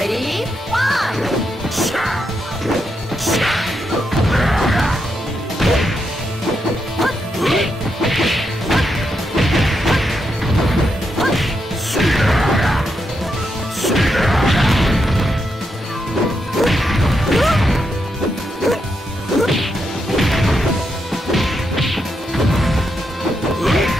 Ready? One!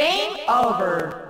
Game over.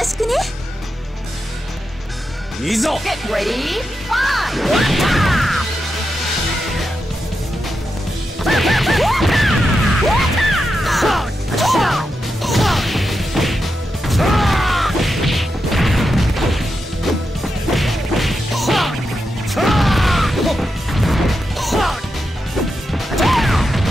よろしくねいいぞ Get ready, fight!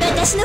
私の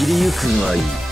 散りゆくがいい。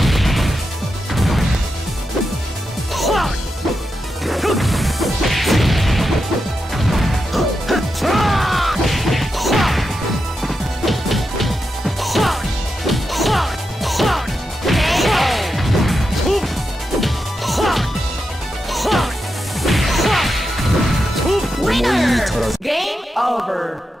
Game over.「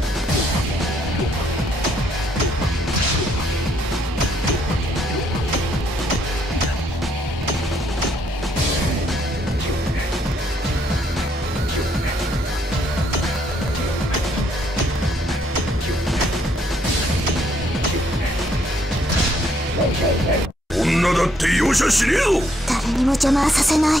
容赦しねえぞ誰にも邪魔はさせない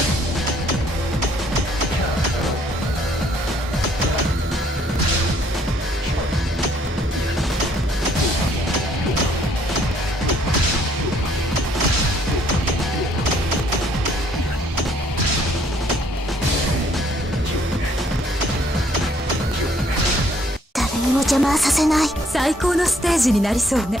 せない。最高のステージになりそうね。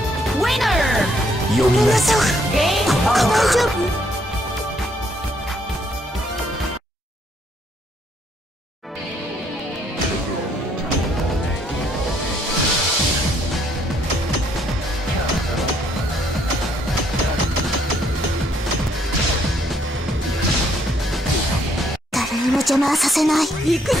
い。くぞ！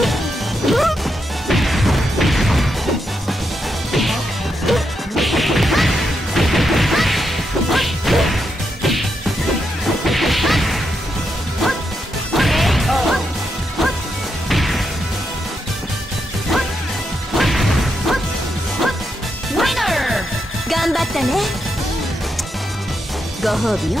ご褒美よ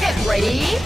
Get ready,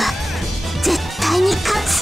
は絶対に勝つ。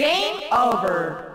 Game over.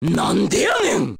なんでやねん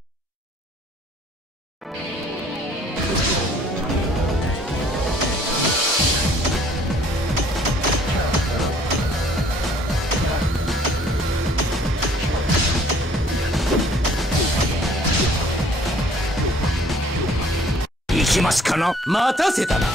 きますかな。待たせたな。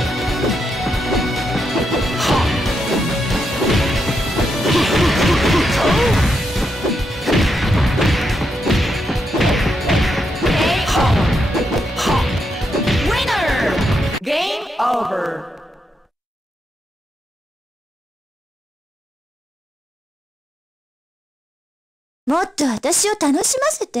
もっと私を楽しませて。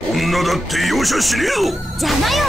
女だって容赦しねえぞ邪魔よ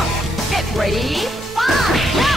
Get ready, fire!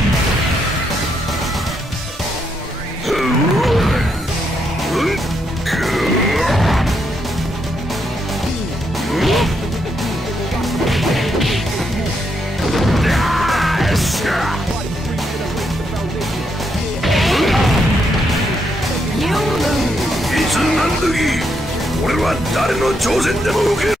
の挑戦でも動ける。